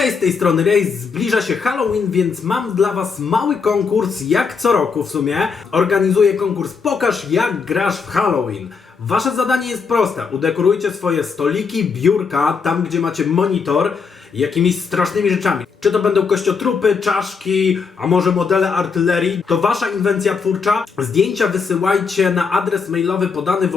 Cześć, z tej strony Rejs, zbliża się Halloween, więc mam dla Was mały konkurs, jak co roku w sumie. Organizuję konkurs Pokaż jak grasz w Halloween. Wasze zadanie jest proste, udekorujcie swoje stoliki, biurka, tam gdzie macie monitor, jakimiś strasznymi rzeczami. Czy to będą kościotrupy, czaszki, a może modele artylerii, to wasza inwencja twórcza. Zdjęcia wysyłajcie na adres mailowy podany w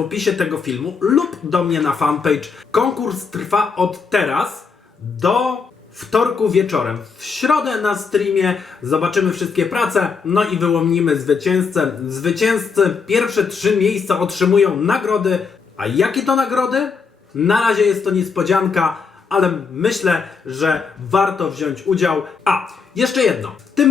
opisie tego filmu lub do mnie na fanpage. Konkurs trwa od teraz do wtorku wieczorem. W środę na streamie zobaczymy wszystkie prace, no i wyłonimy zwycięzcę. Zwycięzcy pierwsze trzy miejsca otrzymują nagrody. A jakie to nagrody? Na razie jest to niespodzianka, ale myślę, że warto wziąć udział. A, jeszcze jedno. W tym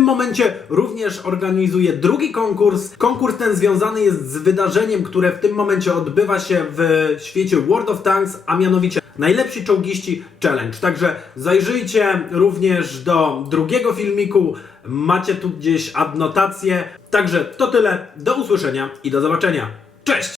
momencie również organizuję drugi konkurs. Konkurs ten związany jest z wydarzeniem, które w tym momencie odbywa się w świecie World of Tanks, a mianowicie Najlepsi Czołgiści Challenge. Także zajrzyjcie również do drugiego filmiku. Macie tu gdzieś adnotację. Także to tyle. Do usłyszenia i do zobaczenia. Cześć!